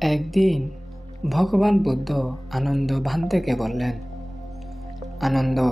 একদিন ভগবান বুদ্ধ আনন্দ ভান্তেকে বললেন, আনন্দ,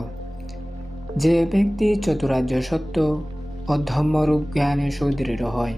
যে ব্যক্তি চতুরার্য সত্য ও ধর্মরূপ জ্ঞানে সুদৃঢ় হয়,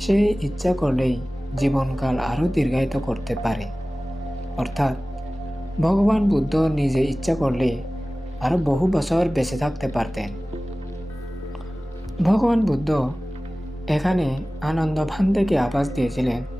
সে ইচ্ছা করলেই জীবনকাল আরও দীর্ঘায়িত করতে পারে। অর্থাৎ ভগবান বুদ্ধ নিজে ইচ্ছা করলে আরও বহু বছর বেঁচে থাকতে পারতেন। ভগবান বুদ্ধ এখানে আনন্দ ভান্তেকে আভাস দিয়েছিলেন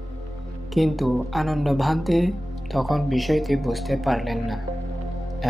কিন্তু আনন্দ ভান্তে তখন বিষয়টি বুঝতে পারলেন না।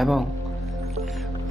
এবং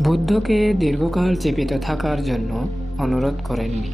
বুদ্ধকে দীর্ঘকাল জীবিত থাকার জন্য অনুরোধ করেননি।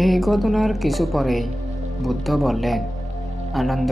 এই ঘটনার কিছু পরেই বুদ্ধ বললেন, আনন্দ,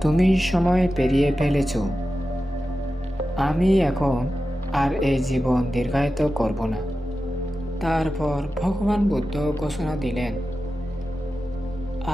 তুমি সময় পেরিয়ে ফেলেছ। আমি এখন আর এই জীবন দীর্ঘায়িত করব না। তারপর ভগবান বুদ্ধ ঘোষণা দিলেন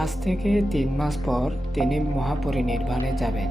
আজ থেকে তিন মাস পর তিনি মহাপরিনির্বাণে যাবেন।